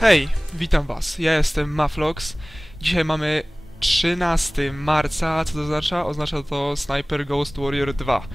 Hej, witam was. Ja jestem Maflox. Dzisiaj mamy 13 marca. Co to oznacza? Oznacza to Sniper Ghost Warrior 2.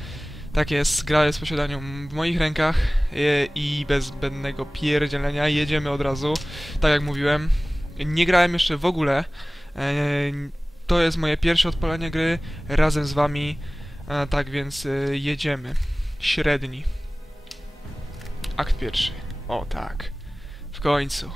Tak jest, gra jest w posiadaniu w moich rękach e, i bez zbędnego pierdzielenia jedziemy od razu. Tak jak mówiłem, nie grałem jeszcze w ogóle. E, To jest moje pierwsze odpalenie gry razem z wami. E, Tak więc jedziemy. Średni. Akt pierwszy. O tak. W końcu.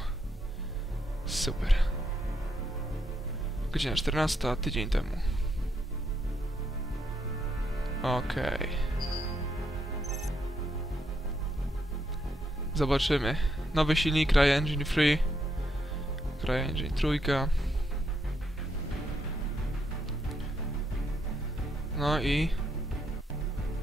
Super. Godzina 14, tydzień temu. Okej. Zobaczymy. Nowy silnik, CryEngine Free. CryEngine trójka. No i...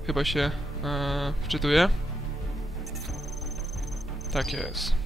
Chyba się e, wczytuje. Tak jest.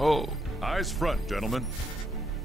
O, Eyes front, gentlemen.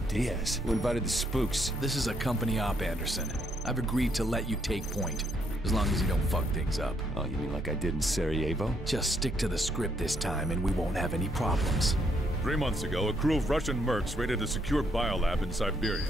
Diaz, who invited the spooks? This is a company op, Anderson. I've agreed to let you take point, as long as you don't fuck things up. Oh, you mean like I did in Sarajevo? Just stick to the script this time, and we won't have any problems. Three months ago, a crew of Russian mercs raided a secure biolab in Siberia.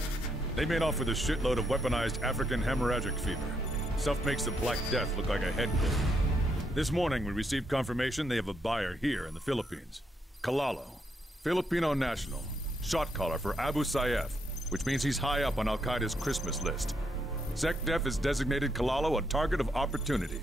They made off with a shitload of weaponized African hemorrhagic fever. Stuff makes the Black Death look like a head cold. This morning, we received confirmation they have a buyer here in the Philippines. Kalalo, Filipino national, shot caller for Abu Sayyaf, which means he's high up on Al Qaeda's Christmas list. SecDef has designated Kalalo a target of opportunity.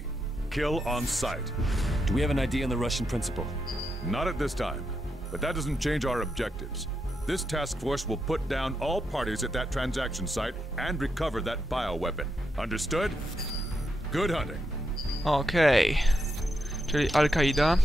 Kill on sight. Do we have an idea on the Russian principal? Not at this time, but that doesn't change our objectives. This task force will put down all parties at that transaction site and recover that bioweapon. Understood? Good hunting. Okay. Czyli Al-Qaida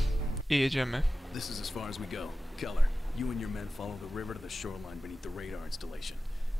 i jedziemy. This is as far as we go. Keller, you and your men follow the river to the shoreline beneath the radar installation.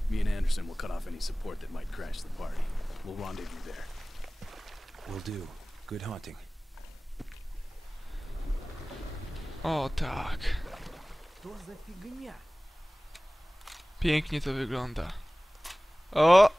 Me and Anderson will cut off any support that might crash the party. We'll rendezvous there. Will do. Good hunting. O tak. Pięknie to wygląda. O!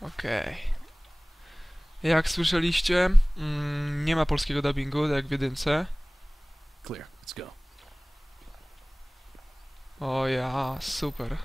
Okej. Jak słyszeliście, mm, nie ma polskiego dubbingu, tak jak w jedynce. Clear. Let's go. O ja, super.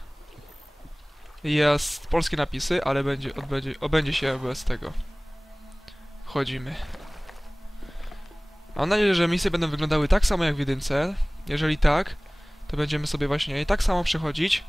Jest polskie napisy, ale będzie, odbędzie, obędzie się bez tego. Wchodzimy. Mam nadzieję, że misje będą wyglądały tak samo jak w jedynce. Jeżeli tak, to będziemy sobie właśnie tak samo przechodzić,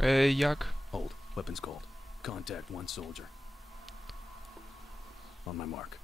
e, jak... Hold. Weapons cold. Contact one soldier. On my mark.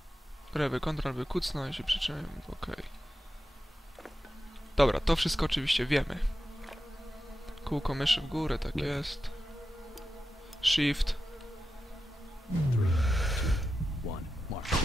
Lewy kontrol, by kucnąć i przyczyniam, okej. Dobra, to wszystko oczywiście wiemy. Kółko myszy w górę, tak jest. Shift.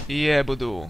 Jebudu.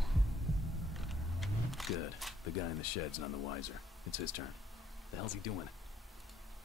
Good. The guy in the shed's none the wiser. It's his turn. The hell's he doing?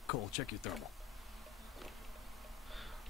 Cole, check your thermal.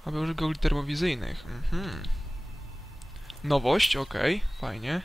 Aby użyć gogli termowizyjnych. Mhm. Nowość, okej, fajnie.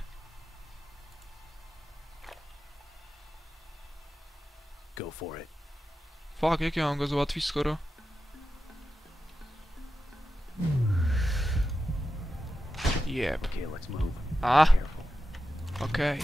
Go for it. Fuck, jak ja mam go załatwić, skoro... Jeb. Okay, let's move. A, okej.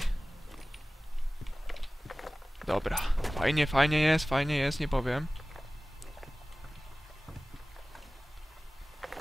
Dobra. Fajnie, fajnie jest, fajnie jest, nie powiem.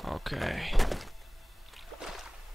Okej.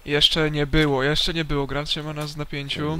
Jeszcze nie było, jeszcze nie było. Gra trzyma nas w napięciu.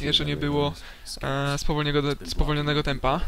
Jeszcze nie było e, spowolnionego, spowolnionego tempa.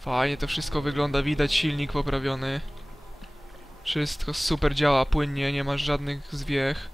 Fajnie to wszystko wygląda, widać silnik poprawiony. Wszystko super działa, płynnie, nie masz żadnych zwiech.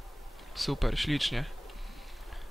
Super, ślicznie.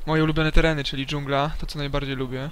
Moje ulubione tereny, czyli dżungla, to co najbardziej lubię.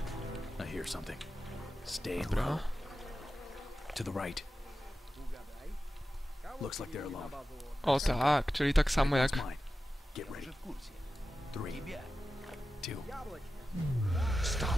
Dobra. To the right. Looks like they're alone. O tak, czyli tak samo jak... That's mine. Get ready. Three. Two.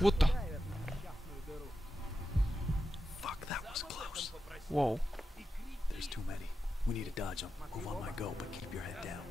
What the... Fuck, that was close. Wow. There's too many. We need to dodge them. Move on my go, but keep your head down.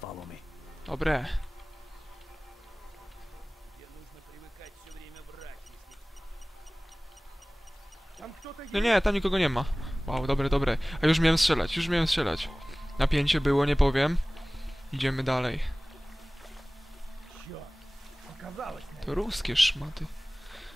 Follow me. Dobre. No nie, tam nikogo nie ma. Wow, dobre, dobre. A już miałem strzelać, już miałem strzelać. Napięcie było, nie powiem. Idziemy dalej. To ruskie szmaty.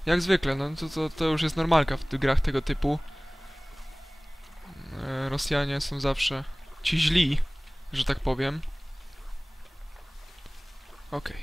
Jak zwykle, no to, to, to już jest normalka w grach tego typu. E, Rosjanie są zawsze ci źli, że tak powiem. Okej.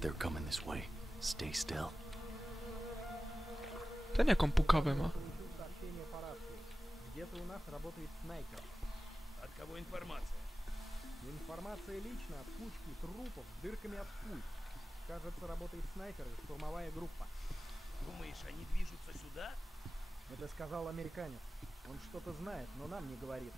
They're coming this way. Stay still. Ten jaką pukawę ma. Где-то у нас работает снайпер. От кого информация? Информация лично от кучки трупов с дырками от пуль. Кажется, работает снайпер и штурмовая группа. Думаешь, они движутся сюда? Это сказал американец. Он что-то знает, но нам не говорит.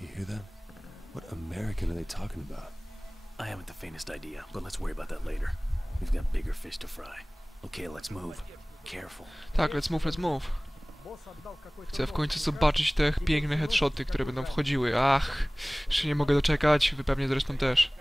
You hear that? What American are they talking about? I haven't the faintest idea, but let's worry about that later. We've got bigger fish to fry. Okay, let's move. Tak, let's move, let's move. Chcę w końcu zobaczyć te piękne headshoty, które będą wchodziły. Ach, jeszcze nie mogę doczekać, wy pewnie zresztą też.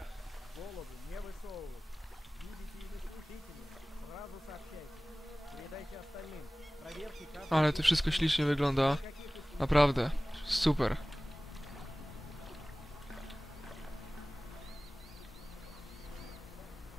Ale to wszystko ślicznie wygląda. Naprawdę. Super.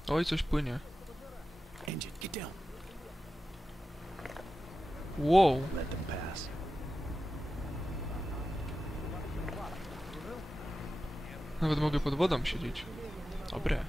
Oj, coś płynie. Engine, get down. Wow. Nawet mogę pod wodą siedzieć. Dobre.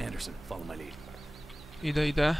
Anderson, follow my lead. Idę, idę.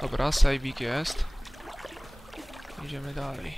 Dobra, saveik jest. Idziemy dalej.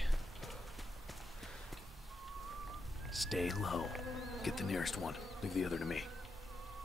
Stay low. Get the nearest one. Leave the other to me.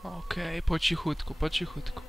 Okej, po cichutku, po cichutku.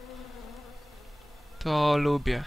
To lubię.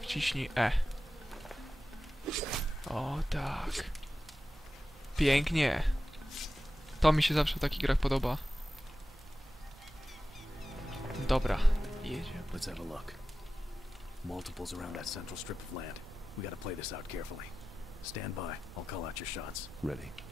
Wciśnij E. O tak. Pięknie. To mi się zawsze w takich grach podoba. Dobra, jedziemy. Let's have a look. Multiples around that central strip of land. We gotta play this out carefully. Stand by. I'll call out your shots. Ready.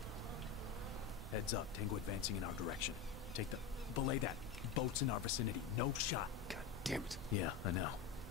Heads up. Tango advancing in our direction. Take the... Belay that. Boats in our vicinity. No shot. God damn it. Yeah, I know.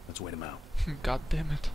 Let's wait them out. God damn it.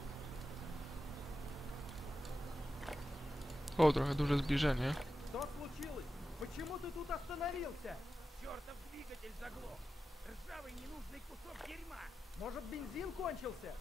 O, trochę duże zbliżenie. Что случилось? Почему ты тут остановился? Чертов двигатель заглох! Ржавый ненужный кусок дерьма! Может, бензин кончился?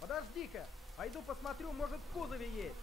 Подожди-ка. Пойду посмотрю, может, в кузове есть.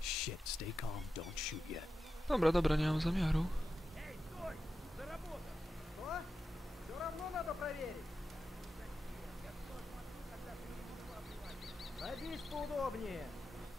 Shit. Stay calm. Don't shoot yet. Dobra, dobra, nie mam zamiaru.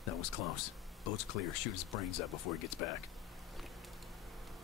That was close. Boat's clear. Shoot his brains out before he gets back.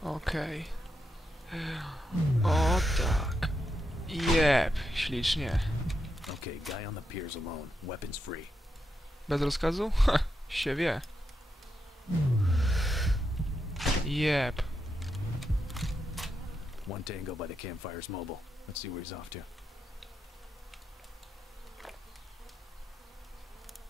Okay. O tak. Jeb, ślicznie. Okay, guy on the piers alone. Weapons free. Bez rozkazu? Ha, się wie. Jeb. One tango by the campfire's mobile. Let's see where he's off to.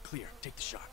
Clear. Take the shot.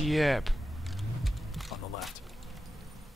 Yep. On the left.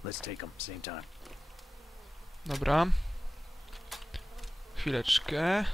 Let's take him. Same time. Dobra. Chwileczkę.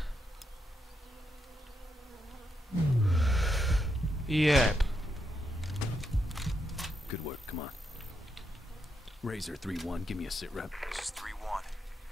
Jeb. Good work. Come on. Razor 3-1. Give me a sit rep. This is 3-1.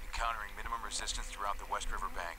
Encountering minimum resistance throughout the West River Bank.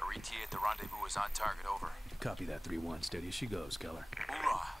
Our ETA at the rendezvous is on target, over. Copy that 3-1. Steady as she goes, Keller. Hoorah!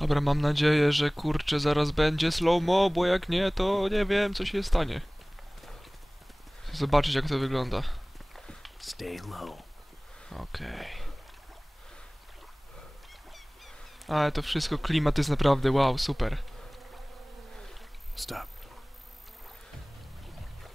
Dobra, mam nadzieję, że kurczę zaraz będzie slow-mo, bo jak nie, to nie wiem, co się stanie. Chcę zobaczyć, jak to wygląda. Stay low. Okej. Ale to wszystko, klimat jest naprawdę wow, super. Stop.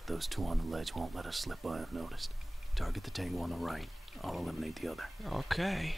Those two on the ledge won't let us slip by unnoticed. Target the tango on the right. I'll eliminate the other. Okej.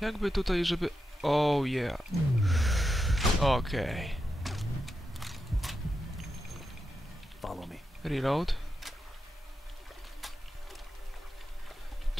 Jakby tutaj, żeby... Oh yeah. Okej. Follow me. Reload.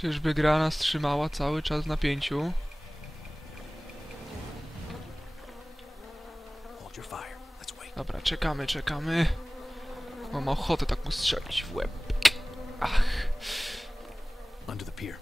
Czyżby gra nas trzymała cały czas w napięciu? Dobra, czekamy, czekamy. Mam ochotę tak mu strzelić w łeb. Pier.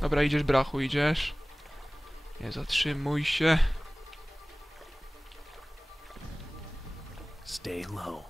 Dobra, idziesz brachu, idziesz. Nie zatrzymuj się. Stay low.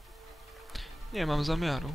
Nie mam zamiaru.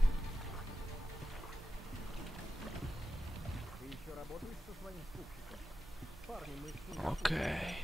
Okej.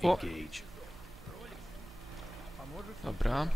Okay. O. Dobra.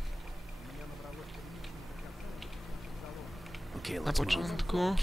Na początku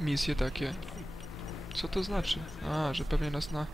misje takie. Co to znaczy? A, że pewnie nas na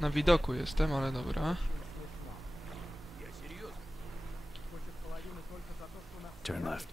na widoku jestem, ale dobra. Turn left.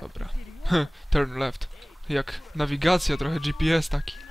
Dobra. Turn left. Jak nawigacja, trochę GPS taki.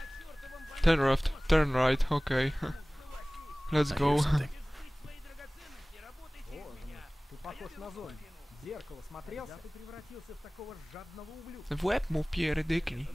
Turn left, turn right, okay. Let's go. W łeb mu pierdykni.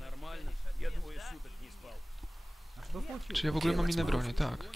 Czy ja w ogóle mam inne bronie? Tak.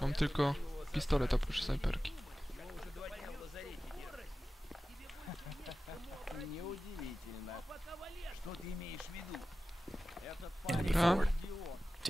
Mam tylko pistolet oprócz snajperki. Dobra.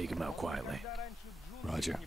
Take him out quietly. Roger.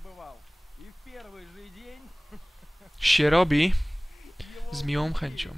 Się robi z miłą chęcią.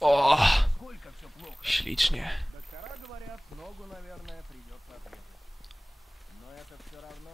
O! Ślicznie.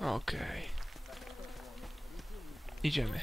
Okej. Okay. Idziemy.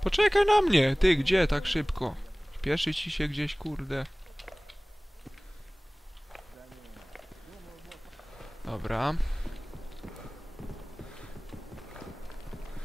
Poczekaj na mnie, ty gdzie tak szybko? Śpieszy ci się gdzieś, kurde. Dobra.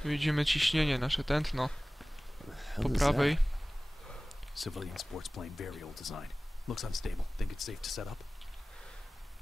Widzimy ciśnienie, nasze tętno. Po prawej. Civilian sports plane, very old design. Looks unstable. Think it's safe to set up?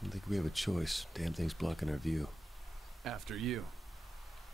I don't think we have a choice. Damn thing's blocking our view. After you.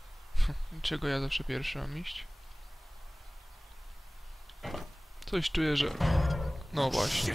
Czego ja zawsze pierwszy mam iść? Coś czuję, że... No właśnie.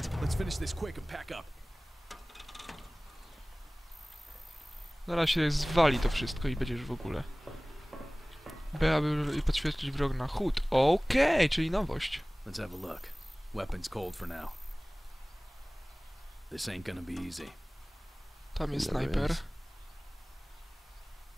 Zaraz się zwali to wszystko i będziesz w ogóle. B, aby i podświetlić wrog na chód. Okej, czyli nowość. Let's have a look. Weapons cold for now. This ain't gonna be easy. Tam jest snajper. is.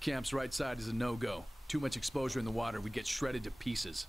Camp's right side is a no-go. Too much exposure in the water, we get shredded to pieces.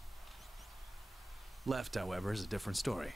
Left, however, is a different story.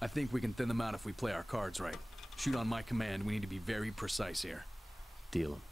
I think we can thin them out if we play our cards right. Shoot on my command, we need to be very precise here. Deal 'em.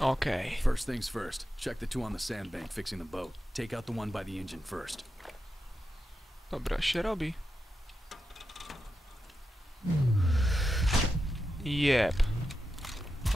Okay. First things first, check the two on the sandbank fixing the boat. Take out the one by the engine first. Dobra, się robi. Jep.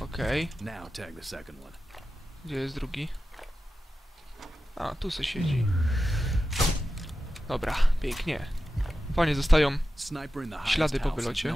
Okej. Now tag the second one. Gdzie jest drugi? A, tu se siedzi. Dobra, pięknie. Fajnie, zostają Ślady po wylocie.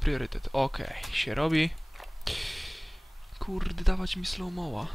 priorytet. Okej, się robi. Kurde, dawać mi slow-moa.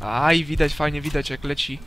Aj, widać, fajnie widać jak leci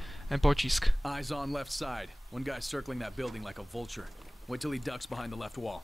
pocisk. Eyes on left side. One guy's circling that building like a vulture. Wait till he ducks behind the left wall.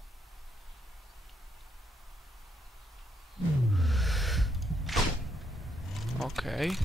Okej.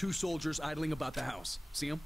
Two soldiers idling about the house. See them?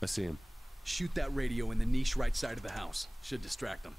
I see him. Shoot that radio in the niche right side of the house. Should distract them.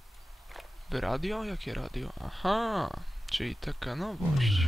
By radio? Jakie radio? Aha, czyli taka nowość.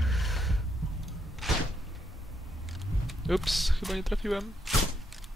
Ups, chyba nie trafiłem.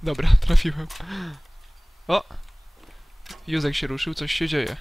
Dobra, trafiłem. O! Józek się ruszył, coś się dzieje.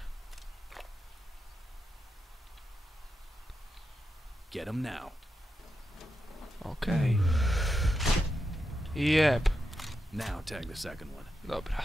Get him now. Okej. Jeb. Second one. Dobra.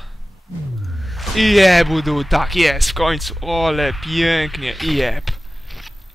Jebudu, tak jest, w końcu. Ole, pięknie. Jeb.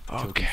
Okej.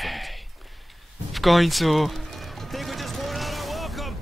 W końcu.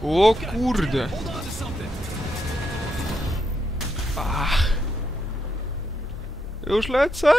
O kurde. Ach. Już lecę.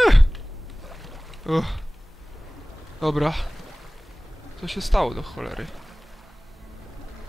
Uch. Dobra. Co się stało do cholery?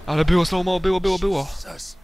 Ale było slow było, było, było. Jesus.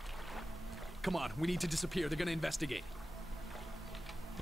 Come on, we need to disappear. They're gonna investigate.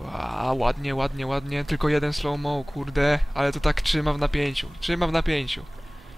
Ła, ładnie, ładnie, ładnie. Tylko jeden slow-mo, kurde. Ale to tak trzyma w napięciu. Trzyma w napięciu.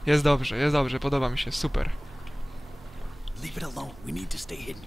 Jest dobrze, jest dobrze, podoba mi się, super. Leave it alone. We need to stay hidden.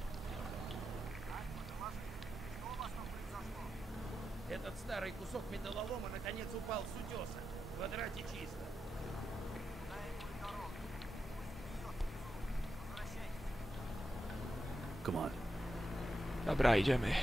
Этот старый кусок Come on. Dobra, idziemy.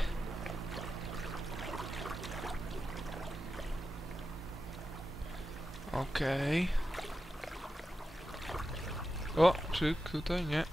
Okej. Okay. O, czy tutaj nie?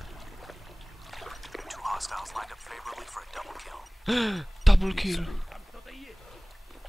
double kill!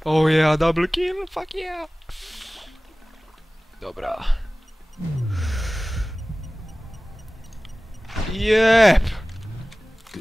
Oh yeah, double kill! Fuck yeah! Dobra. Jep!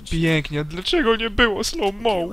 Pięknie, dlaczego nie było slow mo?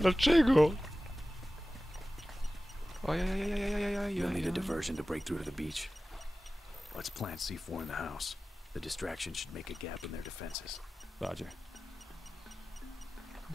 Dlaczego? You'll. Let's plant C4 in the house. The distraction should make a gap in their defenses. Roger.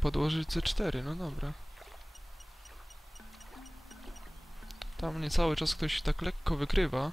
Podłożyć C4, no dobra. Tam mnie cały czas ktoś tak lekko wykrywa.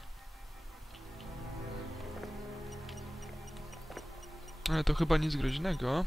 Ale to chyba nic groźnego.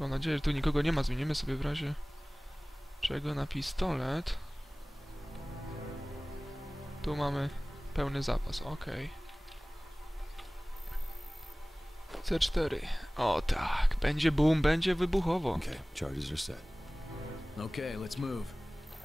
Mam nadzieję, że tu nikogo nie ma. Zmienimy sobie w razie czego na pistolet. Tu mamy pełny zapas, okej. C4. O tak, będzie boom, będzie wybuchowo. Okay, charges are set. Okay, let's move.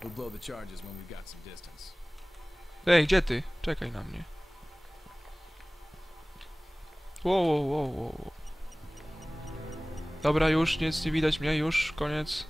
We'll blow the charges when we've got some distance. Ej, gdzie ty? Czekaj na mnie. Wow, wow, wow. Dobra, już nic nie widać mnie, już, koniec.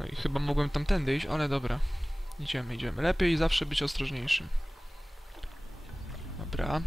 No i chyba mogłem tamtędy iść, ale dobra. Idziemy, idziemy. Lepiej zawsze być ostrożniejszym. Dobra.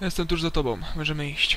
Jestem tuż za tobą, możemy iść.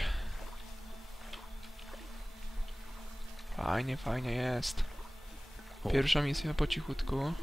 Fajnie, fajnie jest. Pierwsza misja po cichutku.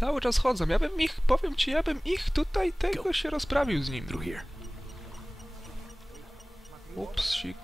Cały czas chodzą. Ja bym ich, powiem ci, ja bym ich tutaj tego się rozprawił z nim. Through here. Ups, sik.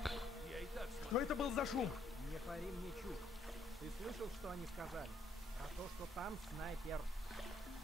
Что это был за шум? Не пари мне чушь. Ты слышал, что они сказали? Про то, что там снайпер.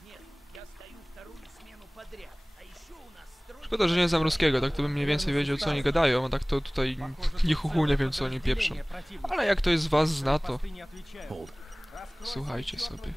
Нет, я стою вторую смену подряд. А еще у нас строй... Szkoda, że nie znam ruskiego, tak to bym mniej więcej wiedział co oni gadają, a tak to tutaj Похоже, nie тут chuchu nie целое wiem co oni pieprzą. подразделение противника. Ale jak ktoś z was zna to... Посты не отвечают. Hold. Słuchajcie sobie.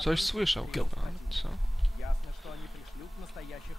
Coś słyszał chyba, co? Настоящих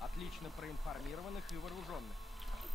отлично проинформированных и вооруженных.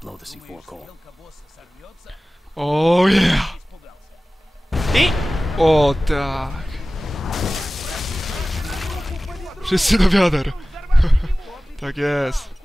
Blow the C4 call. Oh yeah! I... O tak! Wszyscy do wiader! tak jest!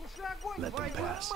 Let pass.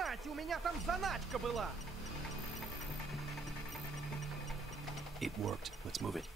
It worked. Let's move it.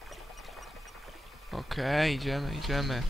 Okay, idziemy, idziemy.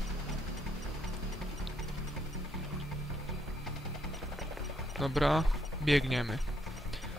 Dobra, biegniemy.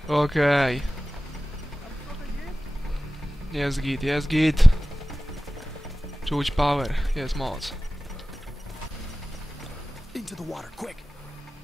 Okej. Okay. Jest git, jest git. Czuć power, jest moc. Into the water, quick!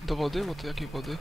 Do wody? Bo to jakiej wody?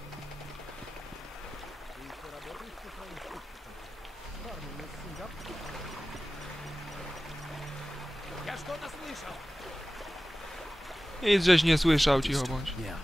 Nic żeś nie słyszał, cicho bądź. Yeah.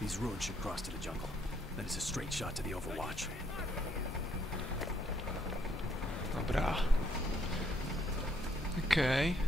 These ruins should cross to the jungle. Then it's a straight shot to the Overwatch. Dobra. Okej. Okay.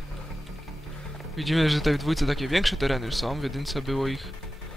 Widzimy, że tutaj w dwójce takie większe tereny są. W jedynce było ich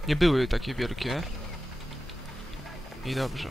nie były takie wielkie. I dobrze.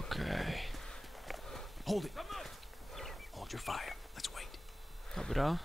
Okej. Okay. Dobra.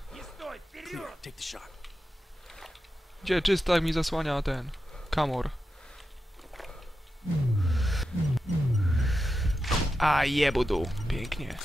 Gdzie czysta mi zasłania ten kamor. A jebudu. Pięknie.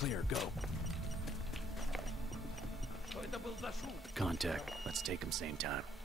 Contact. Let's take them same time.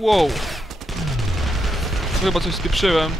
Wow! Chyba coś spieprzyłem.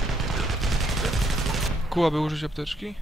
Kół, aby użyć apteczki?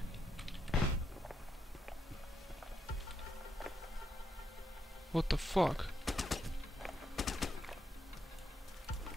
What the fuck?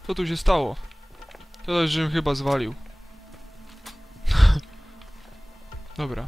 Co tu się stało? To też, żebym chyba zwalił. Dobra.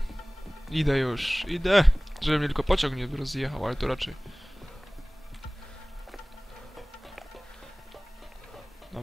Idę już, idę. Żeby mnie tylko pociąg nie rozjechał, ale to raczej.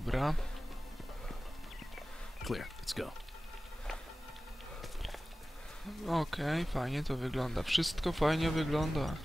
Dobra. Clear. Let's go. Okej, fajnie to wygląda. Wszystko fajnie wygląda.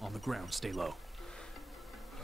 On the ground, stay low.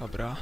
Dobra.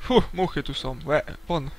Fu, muchy tu są. Łe, won.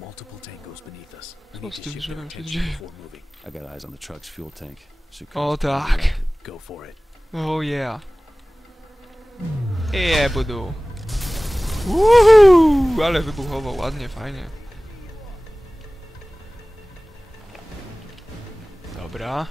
Multiple tangos beneath us. Co need z to tym drzewem się attention dzieje? I got eyes on the truck's fuel tank. O tak. Go for it. Oh yeah. Yeah, budu. Uhu, ale wybuchowo, ładnie, fajnie. Dobra.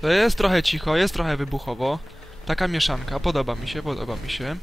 To jest trochę cicho, jest trochę wybuchowo. Taka mieszanka, podoba mi się, podoba mi się.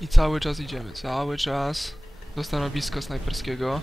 I cały czas idziemy, cały czas do stanowiska snajperskiego.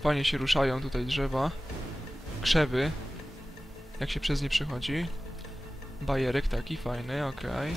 Fajnie się ruszają tutaj drzewa. Krzewy. Jak się przez nie przechodzi. Bajerek taki fajny, okej.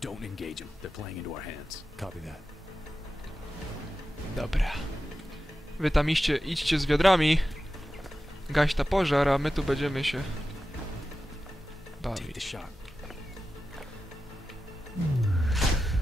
Don't engage them. They're playing into our hands. Copy that. Dobra. Wy tam iście, idźcie z wiadrami. Gaś ta pożar, a my tu będziemy się bawić.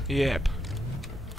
Jeb.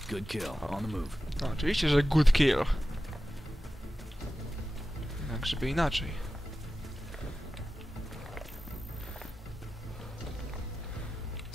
Good kill. On the move. No, oczywiście, że good kill. Jak żeby inaczej.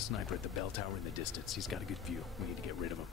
Sniper at the bell tower in the distance. He's got a good view. We need to get rid of him.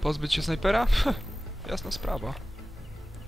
Pozbyć się snajpera? Jasna sprawa.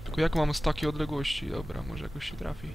Tylko jak mam z takiej odległości? Dobra, może jakoś się trafi.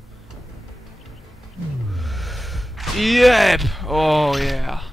Jeb! Oh yeah!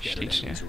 Ślicznie. enemies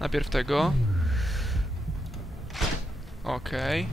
Najpierw tego. Okej.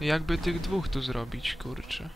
Jakby tych dwóch tu zrobić, kurczę.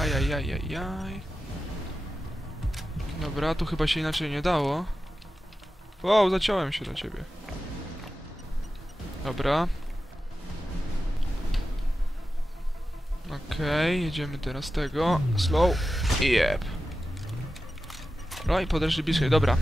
Ajajajajaj. Dobra, tu chyba się inaczej nie dało. Wow, zaciąłem się do ciebie. Dobra. Okej, jedziemy teraz tego. Slow. Jep. No i podeszli bliżej, dobra.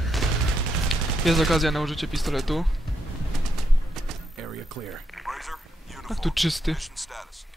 Jest okazja na użycie pistoletu. Tak tu czysty.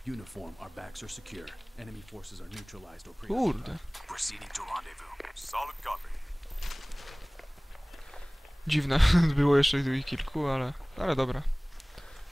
Uniform. Our backs are secure. Enemy forces are neutralized or Kurde. Proceeding to rendezvous. Solid copy. Dziwne, było jeszcze ich kilku, ale... Ale dobra.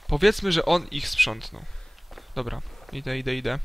Powiedzmy, że on ich sprzątnął. Dobra, idę, idę, idę.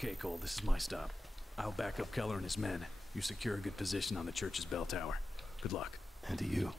Okay, Cole, this is my stop. I'll back up Keller and his men. You secure a good position on the church's bell tower. Good luck. And to you.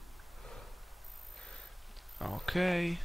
Okej.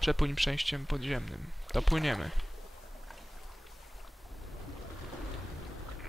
Przepłyń przejściem podziemnym. Dopłyniemy.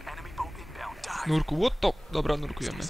Enemy boat inbound. Dive. Nurku, what to? Dobra, nurkujemy.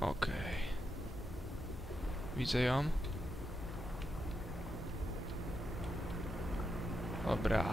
Okej. Widzę ją. Dobra.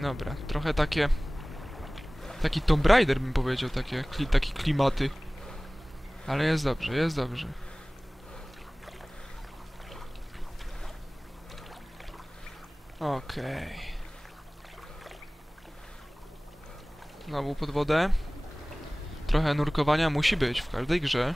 Dobra, trochę takie... Taki Tomb Raider bym powiedział, takie, kli, klimaty. Ale jest dobrze, jest dobrze. Okej. Znowu pod wodę. Trochę nurkowania musi być w każdej grze.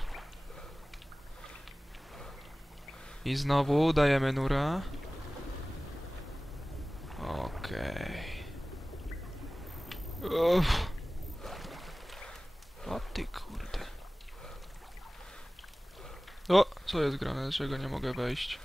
I znowu dajemy nura. Okej. Uff. O ty kurde. O, co jest grane? Dlaczego nie mogę wejść?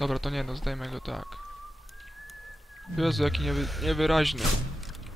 Dobra, to nie no, zdajmy go tak. Jezu, jaki niewy niewyraźny.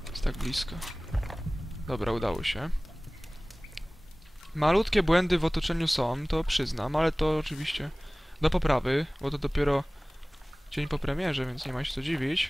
Jest tak blisko. Dobra, udało się. Malutkie błędy w otoczeniu są, to przyznam, ale to oczywiście do poprawy, bo to dopiero dzień po premierze, więc nie ma się co dziwić.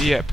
Jep.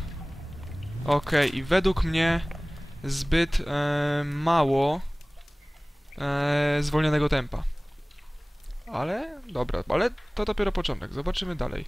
Okej, i według mnie zbyt e, mało e, zwolnionego tempa. Ale, dobra, ale to dopiero początek. Zobaczymy dalej.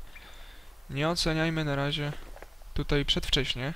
Nie oceniajmy na razie tutaj przedwcześnie.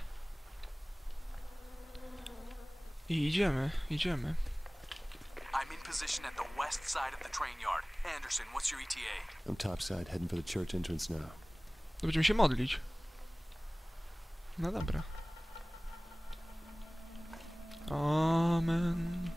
I idziemy, idziemy. I'm in position at the west side of the train yard. Anderson, what's your ETA? I'm topside, heading for the church entrance now. To będziemy się modlić. No dobra. Amen.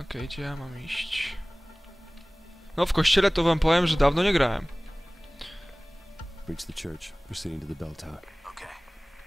Okej, gdzie ja mam iść? No, w kościele to wam powiem, że dawno nie grałem. Reach the church, proceeding to the bell tower. Okay.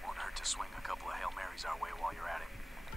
Won't hurt to swing a couple of Hail Marys our way while you're at it.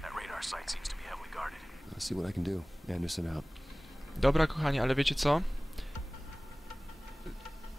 That radar site seems to be heavily guarded. I'll Dobra, kochani, ale wiecie co?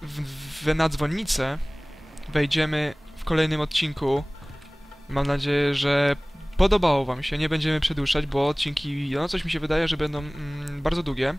W, w na dzwonnicę wejdziemy w kolejnym odcinku. Mam nadzieję, że podobało wam się. Nie będziemy przedłużać, bo odcinki, no coś mi się wydaje, że będą mm, bardzo długie,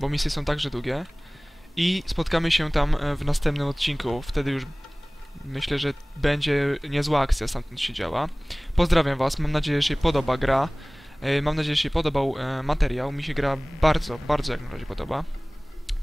bo misje są także długie. I spotkamy się tam e, w następnym odcinku. Wtedy już myślę, że będzie niezła akcja stamtąd się działa. Pozdrawiam was, mam nadzieję, że się podoba gra. E, Mam nadzieję, że się podobał e, materiał. Mi się gra bardzo, bardzo jak na razie podoba.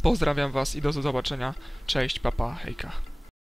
Pozdrawiam Was i do zobaczenia. Cześć, papa, hejka.